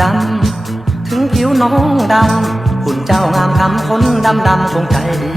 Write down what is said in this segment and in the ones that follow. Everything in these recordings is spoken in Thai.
ดำถึงผิวน้องดำหุ่นเจ้างามคำคนดำดำคงใจดี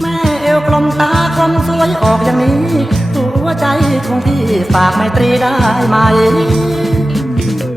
แม่เอวกลมตาคมสวยออกอย่างนี้ หัวใจคงพี่ฝากไมตรีได้ไหม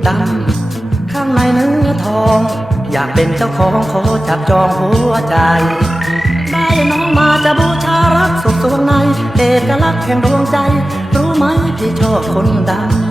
ดำข้างในเนื้อทอง อยากเป็นเจ้าของขอจับจองหัวใจได้น้องมาจะบูชารักสุดสวงใน เอกลักษณ์แห่งดวงใจ รู้ไหมพี่ชอบคนดำ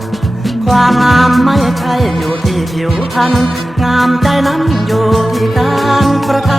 ความงามไม่ใช่อยู่ที่ผิวพรรณงามใจนั้นอยู่ที่การกระท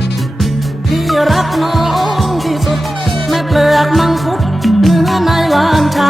ำพี่รักน้องที่สุดแม่เปลือกมังคุดเนื้อในหวานช่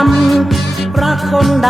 ำรักคนด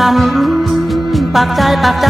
ำปากใจปากใจ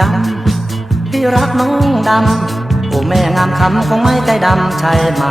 ดำพี่รักน้องดำโอ้แม่งามคำคงไม่ใจดำใช่ไหม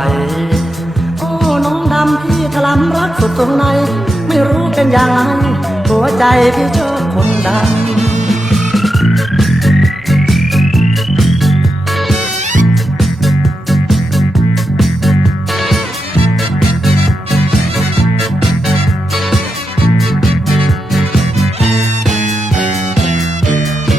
โอ้น้องดำพี่ถลำรักสุดตรงใน ไม่รู้เป็นอย่างไรหัวใจพี่ชอบคนดัง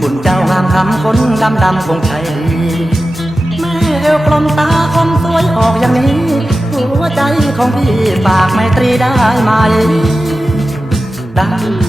ำหุ่นเจ้างามคำคนดำดำคงใจดีแม่เอวกลมตาคมสวยออกอย่างนี้ หัวใจของพี่ฝากไมตรีได้ไหมด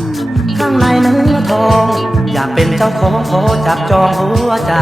ำข้างในเนื้อทอง อยากเป็นเจ้าของขอจับจองหัวใจ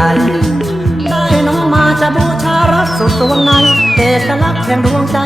ได้น้องมาจะบูชารักสุดตัวในเอกลักษณ์แห่งดวงใจ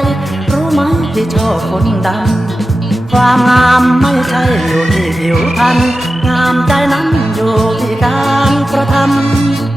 รู้ไหมที่ชอบคนดำความงามไม่ใช่อยู่ที่ผิวพรรณามใจนั้นอยู่ที่การกระท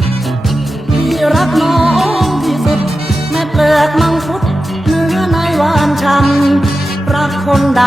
ำพี่รักน้องที่สุด แม่เปลือกมังคุดเนื้อในหวานช่ำรักคนด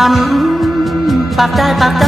ำปากใจปากใจ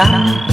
ด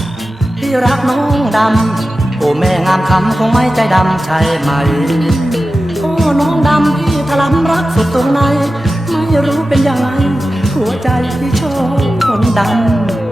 ำพี่รักน้องดำโอ้แม่งามคำคงไม่ใจดำใช่ไหมโอ้น้องดำพี่ถลำรักสุดตรงในไม่รู้เป็นยังไงหัวใจที่ชอบคนดำ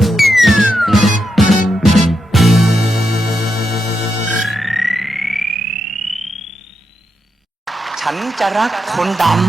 นจะรักคนดำ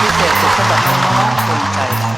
พิเศษสุดสำหรับน้องๆคนใจดำ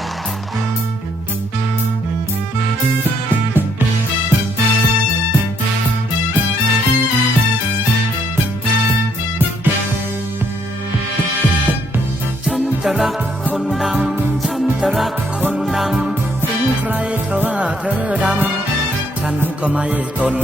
ฉันจะรักคนดำ ฉันจะรักคนดำ ถึงใครจะว่าเธอดำ ฉันก็ไม่ตน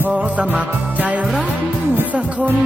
ขอสมัครใจรักสักคน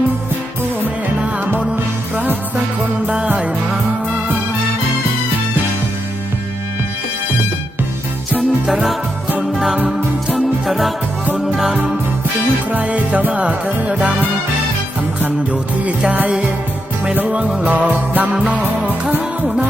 โอ้แม่หน้ามนรักสักคนได้ไหมาฉันจะรักคนดำฉันจะรักคนดำถึงใครจะว่าเธอดำสำคัญอยู่ที่ใจ ไม่ลวงหลอกดำนอกข้าวใน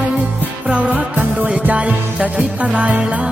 เรารักกันด้วยใจจะคิดอะไรเล่า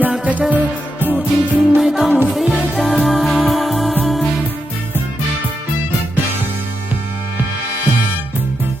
อยากจะเจอพูดจริงๆไม่ต้องเสียใจ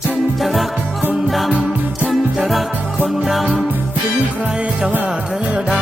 ฉันจะรักคนดำ ฉันจะรักคนดำ ถึงใครจะว่าเธอด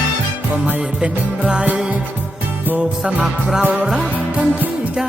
ำ ก็ไม่เป็นไรถูกสมัครเรารักกันที่ใจ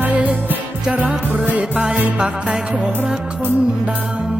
จะรักเรื่อยไปปากใจขอรักคนดำ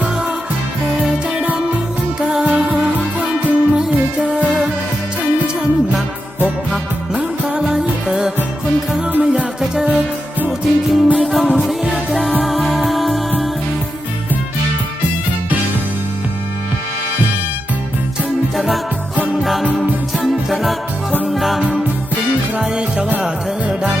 จะว่าเธอดัง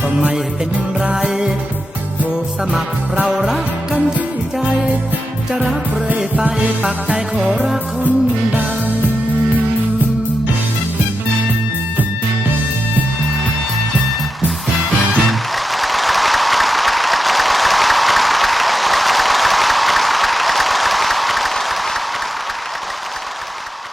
ก็ไม่เป็นไรผูกสมัครเรารักกันที่ใจ จะรักเรื่อยไปปักใจขอรักคน